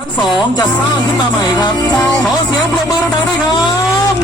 ทั้งสองจะสร้างขึ้นมาใหม่ครับใช่ขอเสียงปรบมือดังๆด้วยครับ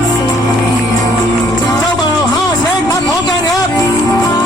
เจ้าบ่าวห้าเช็คนัดพร้อมกันครับ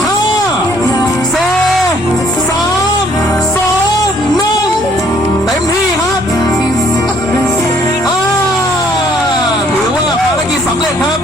ห้าสี่สามสองหนึ่งเต็มที่ครับอ่าถือว่าภารกิจสำเร็จครับ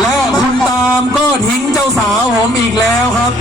และคุณตามก็ทิ้งเจ้าสาวผมอีกแล้วครับ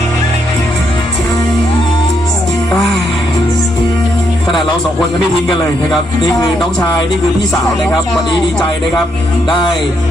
ขนาดเราสองคนยังไม่ทิ้งกันเลยนะครับ นี่คือน้องชายนี่คือพี่สาวนะครับ วันนี้ดีใจนะครับ ได้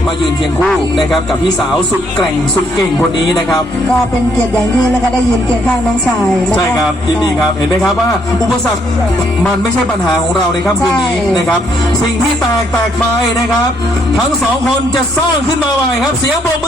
มายืนเคียงคู่นะครับ กับพี่สาวสุดแกร่งสุดเก่งคนนี้นะครับ ก็เป็นเกียรติอย่างยิ่งนะคะได้ยืนเคียงข้างน้องชายนะคะใช่ครับยินดีครับเห็นไหมครับว่าอุปสรรคมันไม่ใช่ปัญหาของเราในค่ำคืนนี้ใช่นะครับ สิ่งที่แตกแตกไปนะครับ ทั้งสองคนจะสร้างขึ้นมาใหม่ครับ เสียงปรบมือ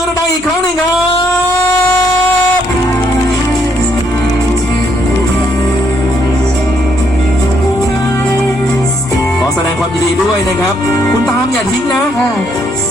แสดงความยินดีด้วยนะครับ คุณตามอย่าทิ้งนะอ่าทิ้งไม่ได้